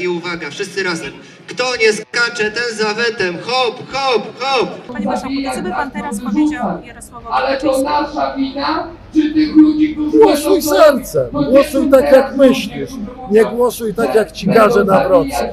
I uwaga, wszyscy razem. Kto nie skacze, ten za wetem. Hop, hop, hop. Panie Marszałku, co by Pan teraz powiedział Jarosławowi Ale to Kaczyńskiemu? nasza wina, czy tych ludzi, którzy Głosuj sercem, głosuj tak jak myślisz, nie głosuj tak jak ci każe Nawrocki.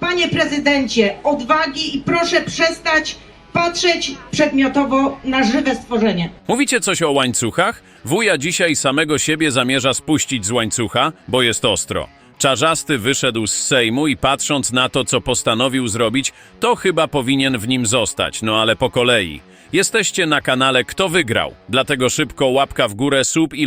Panie prezydencie, odwagi i proszę przestać patrzeć przedmiotowo na żywe stworzenie. Mówicie coś o łańcuchach? Wuja dzisiaj samego siebie zamierza spuścić z łańcucha, bo jest ostro. Czarzasty wyszedł z Sejmu i patrząc na to, co postanowił zrobić, to chyba powinien w nim zostać, no ale po kolei. Jesteście na kanale Kto Wygrał, dlatego szybko łapka w górę, sub i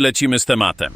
lecimy z tematem.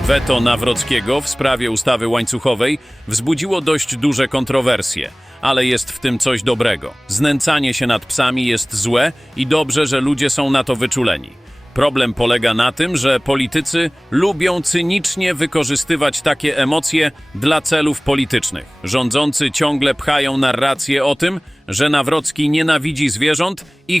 Weto Nawrockiego w sprawie ustawy łańcuchowej wzbudziło dość duże kontrowersje, ale jest w tym coś dobrego. Znęcanie się nad psami jest złe i dobrze, że ludzie są na to wyczuleni. Problem polega na tym, że politycy lubią cynicznie wykorzystywać takie emocje dla celów politycznych. Rządzący ciągle pchają narrację o tym, że Nawrocki nienawidzi zwierząt i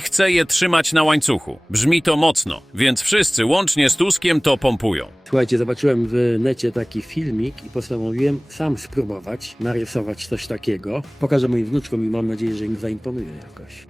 chce je trzymać na łańcuchu. Brzmi to mocno, więc wszyscy łącznie z Tuskiem to pompują. Słuchajcie, zobaczyłem w necie taki filmik i postanowiłem sam spróbować narysować coś takiego. Pokażę moim wnuczkom i mam nadzieję, że im zaimponuje jakoś.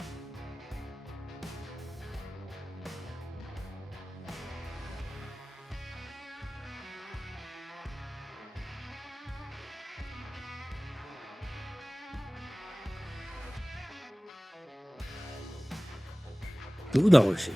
Udało się.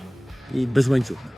I bez łańcucha.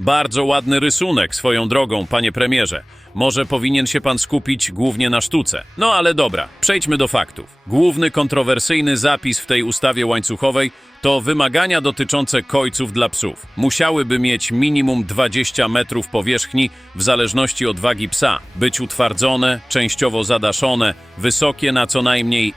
Bardzo ładny rysunek swoją drogą, panie premierze. Może powinien się pan skupić głównie na sztuce. No ale dobra, przejdźmy do faktów. Główny kontrowersyjny zapis w tej ustawie łańcuchowej to wymagania dotyczące kojców dla psów. Musiałyby mieć minimum 20 metrów powierzchni w zależności od wagi psa, być utwardzone, częściowo zadaszone, wysokie na co najmniej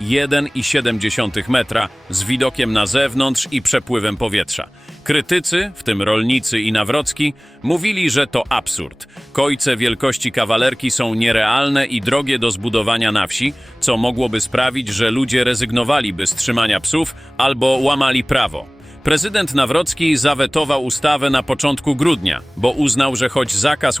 1,7 metra, z widokiem na zewnątrz i przepływem powietrza. Krytycy, w tym rolnicy i Nawrocki, mówili, że to absurd. Kojce wielkości kawalerki są nierealne i drogie do zbudowania na wsi, co mogłoby sprawić, że ludzie rezygnowaliby z trzymania psów albo łamali prawo. Prezydent Nawrocki zawetował ustawę na początku grudnia, bo uznał, że choć zakaz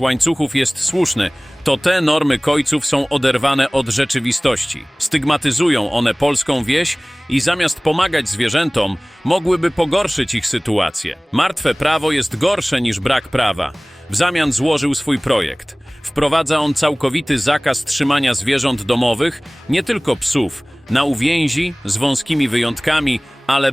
łańcuchów jest słuszny, to te normy kojców są oderwane od rzeczywistości. Stygmatyzują one polską wieś i zamiast pomagać zwierzętom, mogłyby pogorszyć ich sytuację. Martwe prawo jest gorsze niż brak prawa. W zamian złożył swój projekt. Wprowadza on całkowity zakaz trzymania zwierząt domowych, nie tylko psów, na uwięzi, z wąskimi wyjątkami, ale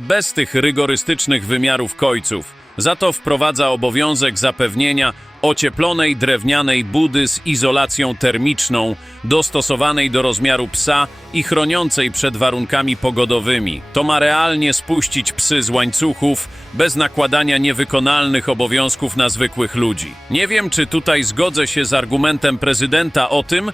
bez tych rygorystycznych wymiarów kojców. Za to wprowadza obowiązek zapewnienia ocieplonej drewnianej budy z izolacją termiczną, dostosowanej do rozmiaru psa i chroniącej przed warunkami pogodowymi. To ma realnie spuścić psy z łańcuchów bez nakładania niewykonalnych obowiązków na zwykłych ludzi. Nie wiem, czy tutaj zgodzę się z argumentem prezydenta o tym,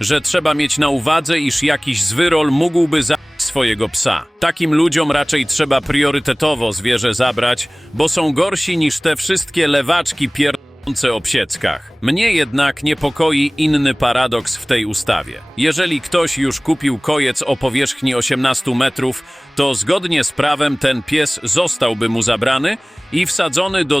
że trzeba mieć na uwadze, iż jakiś zwyrol mógłby za swojego psa. Takim ludziom raczej trzeba priorytetowo zwierzę zabrać, bo są gorsi niż te wszystkie lewaczki pierdolące o psieckach. Mnie jednak niepokoi inny paradoks w tej ustawie. Jeżeli ktoś już kupił kojec o powierzchni 18 metrów, to zgodnie z prawem ten pies zostałby mu zabrany i wsadzony do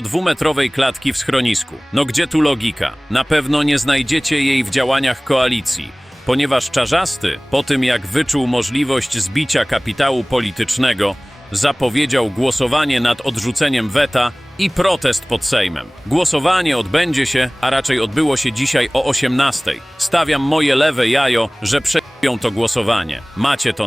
dwumetrowej klatki w schronisku. No gdzie tu logika? Na pewno nie znajdziecie jej w działaniach koalicji ponieważ Czarzasty, po tym jak wyczuł możliwość zbicia kapitału politycznego, zapowiedział głosowanie nad odrzuceniem weta i protest pod Sejmem. Głosowanie odbędzie się, a raczej odbyło się dzisiaj o 18. Stawiam moje lewe jajo, że przebią to głosowanie. Macie to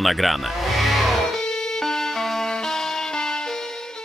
nagrane.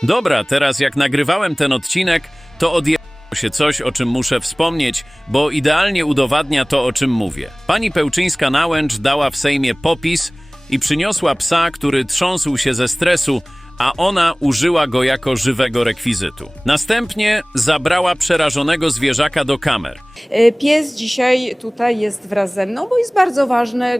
Dobra, teraz jak nagrywałem ten odcinek, to odje się coś, o czym muszę wspomnieć, bo idealnie udowadnia to, o czym mówię. Pani Pełczyńska-Nałęcz dała w Sejmie popis i przyniosła psa, który trząsł się ze stresu, a ona użyła go jako żywego rekwizytu. Następnie zabrała przerażonego zwierzaka do kamer. E, Pies dzisiaj tutaj jest wraz ze mną, bo jest bardzo ważne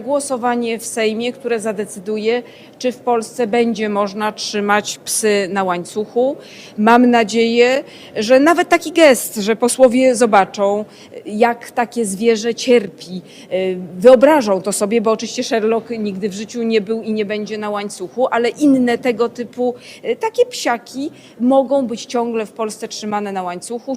głosowanie w Sejmie, które zadecyduje, czy w Polsce będzie można trzymać psy na łańcuchu. Mam nadzieję, że nawet taki gest, że posłowie zobaczą, jak takie zwierzę cierpi, e, wyobrażą to sobie, bo oczywiście Sherlock nigdy w życiu nie był i nie będzie na łańcuchu, ale inne tego typu typu e, takie psiaki mogą być ciągle w Polsce trzymane na łańcuchu,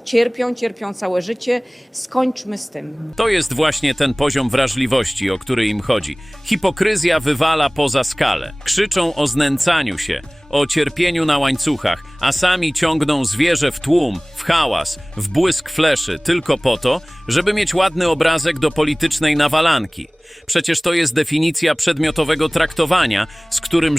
cierpią, cierpią całe życie. Skończmy z tym. To jest właśnie ten poziom wrażliwości, o który im chodzi. Hipokryzja wywala poza skalę. Krzyczą o znęcaniu się, o cierpieniu na łańcuchach, a sami ciągną zwierzę w tłum, w hałas, w błysk fleszy, tylko po to, żeby mieć ładny obrazek do politycznej nawalanki. Przecież to jest definicja przedmiotowego traktowania, z którym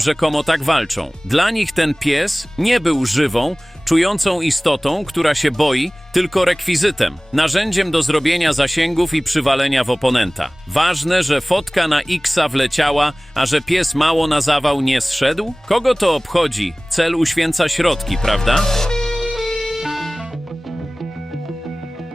rzekomo tak walczą. Dla nich ten pies nie był żywą, czującą istotą, która się boi, tylko rekwizytem, narzędziem do zrobienia zasięgów i przywalenia w oponenta. Ważne, że fotka na Xa wleciała, a że pies mało na zawał nie zszedł? Kogo to obchodzi? Cel uświęca środki, prawda?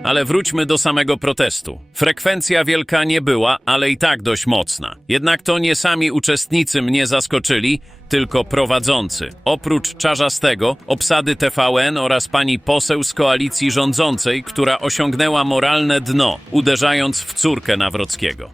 Ale wróćmy do samego protestu. Frekwencja wielka nie była, ale i tak dość mocna. Jednak to nie sami uczestnicy mnie zaskoczyli, tylko prowadzący. Oprócz Czarzastego, obsady TVN oraz pani poseł z koalicji rządzącej, która osiągnęła moralne dno, uderzając w córkę Nawrockiego.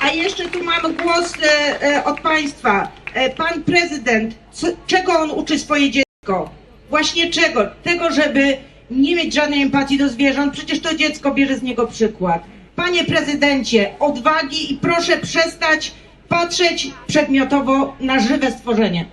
A jeszcze tu mam głos e, e, od Państwa. E, pan prezydent, co, czego on uczy swoje dziecko? Właśnie czego? Tego, żeby nie mieć żadnej empatii do zwierząt. Przecież to dziecko bierze z niego przykład. Panie prezydencie, odwagi i proszę przestać patrzeć przedmiotowo na żywe stworzenie.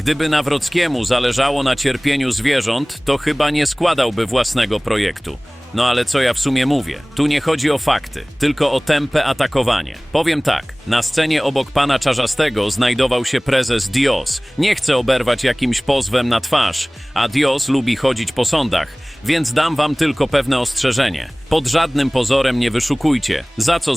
Gdyby Nawrockiemu zależało na cierpieniu zwierząt, to chyba nie składałby własnego projektu. No ale co ja w sumie mówię? Tu nie chodzi o fakty, tylko o tępe atakowanie. Powiem tak, na scenie obok pana Czarzastego znajdował się prezes Dios. Nie chce oberwać jakimś pozwem na twarz, a Dios lubi chodzić po sądach, więc dam wam tylko pewne ostrzeżenie. Pod żadnym pozorem nie wyszukujcie, za co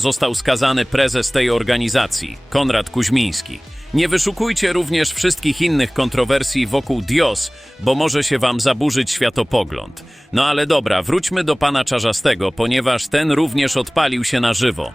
został skazany prezes tej organizacji, Konrad Kuźmiński. Nie wyszukujcie również wszystkich innych kontrowersji wokół Dios, bo może się wam zaburzyć światopogląd. No ale dobra, wróćmy do pana Czarzastego, ponieważ ten również odpalił się na żywo.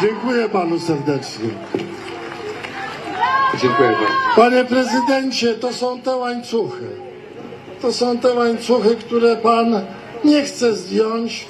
Dziękuję panu serdecznie. Dziękuję bardzo. Panie prezydencie, to są te łańcuchy. To są te łańcuchy, które pan nie chce zdjąć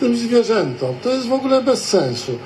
tym zwierzętom. To jest w ogóle bez sensu.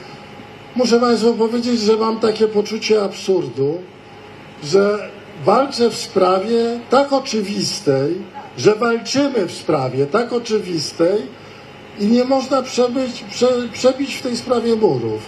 Muszę Państwu powiedzieć, że mam takie poczucie absurdu, że walczę w sprawie tak oczywistej, że walczymy w sprawie tak oczywistej i nie można przebyć, prze, przebić w tej sprawie murów.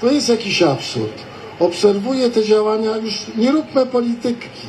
To jest jakiś absurd. Obserwuję te działania, już nie róbmy polityki,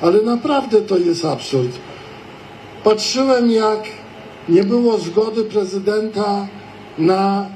ale naprawdę to jest absurd. Patrzyłem, jak nie było zgody prezydenta na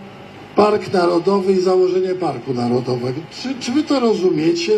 Park Narodowy i założenie Parku Narodowego. Czy, czy wy to rozumiecie?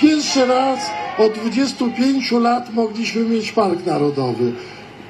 Pierwszy raz od 25 lat mogliśmy mieć Park Narodowy.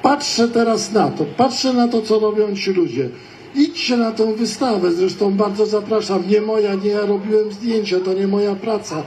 Patrzę teraz na to, patrzę na to, co robią ci ludzie. Idźcie na tą wystawę, zresztą bardzo zapraszam. Nie moja, nie ja robiłem zdjęcia, to nie moja praca,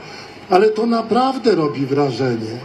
ale to naprawdę robi wrażenie.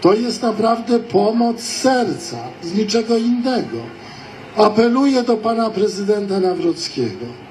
To jest naprawdę pomoc serca, z niczego innego. Apeluję do pana prezydenta Nawrockiego.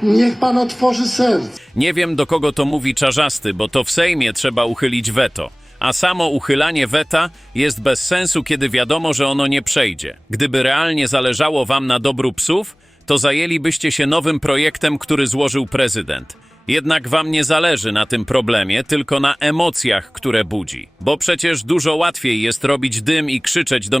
Niech pan otworzy serce. Nie wiem do kogo to mówi Czarzasty, bo to w Sejmie trzeba uchylić weto. A samo uchylanie weta jest bez sensu, kiedy wiadomo, że ono nie przejdzie. Gdyby realnie zależało wam na dobru psów, to zajęlibyście się nowym projektem, który złożył prezydent. Jednak wam nie zależy na tym problemie, tylko na emocjach, które budzi. Bo przecież dużo łatwiej jest robić dym i krzyczeć do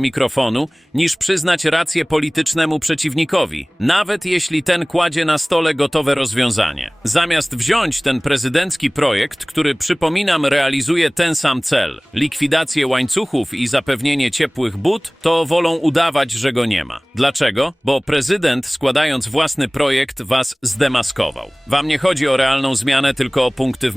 mikrofonu, niż przyznać rację politycznemu przeciwnikowi, nawet jeśli ten kładzie na stole gotowe rozwiązanie. Zamiast wziąć ten prezydencki projekt, który przypominam realizuje ten sam cel likwidację łańcuchów i zapewnienie ciepłych but, to wolą udawać, że go nie ma. Dlaczego? Bo prezydent, składając własny projekt, was zdemaskował. Wam nie chodzi o realną zmianę, tylko o punkty w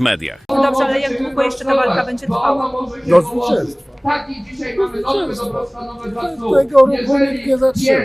mediach. No dobrze, ale jak długo jeszcze ta walka będzie trwała? Do zwycięstwa. Taki dzisiaj mamy normy dobrostanowe dla. Tego ruchu nikt nie zatrzyma.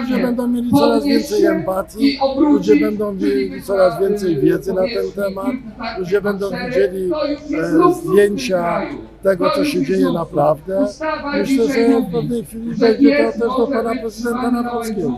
Ludzie będą mieli coraz więcej empatii, ludzie będą mieli coraz więcej wiedzy na ten temat, ludzie będą widzieli e, zdjęcia tego, co się dzieje naprawdę. Myślę, że w pewnej chwili będzie to też do pana prezydenta Nawrockiego.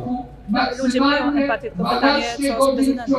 Ludzie mają empatię, tylko pytanie, 12 co z prezydentem?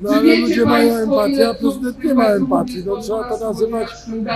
No ale ludzie mają empatię, a prezydent nie ma empatii. No trzeba to nazywać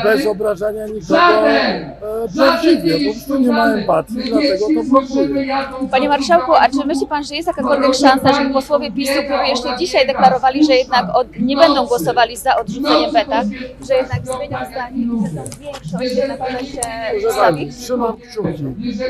bez obrażania nikogo e, prawdziwie. Po prostu nie ma empatii, dlatego to blokuje. Panie Marszałku, a czy myśli Pan, że jest jakakolwiek szansa, że posłowie PiSu, którzy jeszcze dzisiaj deklarowali, że jednak od, nie będą głosowali za odrzuceniem weta, że jednak zmienią zdanie i że tą większość jednak tutaj się Proszę ustawi? Pani, trzymam kciuki.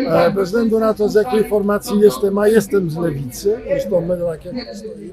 E, bez względu na to, z jakiej formacji jestem, a jestem z lewicy, zresztą my tak jak stoimy,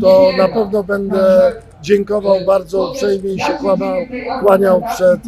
to na pewno będę dziękował bardzo uprzejmie i się kłamał, kłaniał przed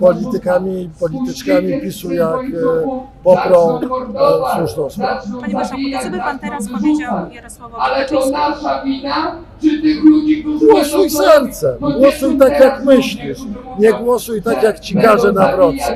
politykami i polityczkami PiSu, jak e, poprą e, słuszną sprawę. Panie Marszałku, to co by Pan teraz powiedział Jarosławowi Ale to Kaczyńskiemu? nasza wina, czy tych ludzi, którzy... Głosuj sercem, głosuj tak jak myślisz, nie głosuj tak jak ci każe Nawrocki.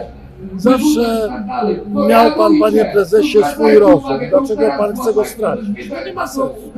Zawsze miał pan, panie prezesie, swój rozum. Dlaczego pan chce go stracić? To nie ma sensu.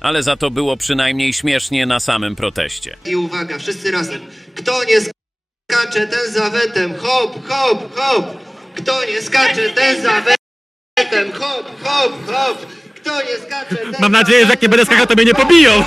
Ale za to było przynajmniej śmiesznie na samym proteście. I uwaga, wszyscy razem. Kto nie skacze, ten za wetem. Hop, hop, hop. Kto nie skacze, ten za wetem. Hop, hop, hop. Kto nie skacze, ten Mam nadzieję, że jak nie będę skakał, to mnie nie pobiją.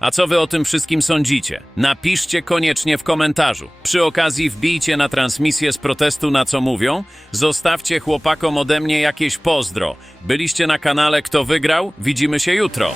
A co wy o tym wszystkim sądzicie? Napiszcie koniecznie w komentarzu. Przy okazji wbijcie na transmisję z protestu na co mówią. Zostawcie chłopakom ode mnie jakieś pozdro. Byliście na kanale Kto Wygrał? Widzimy się jutro.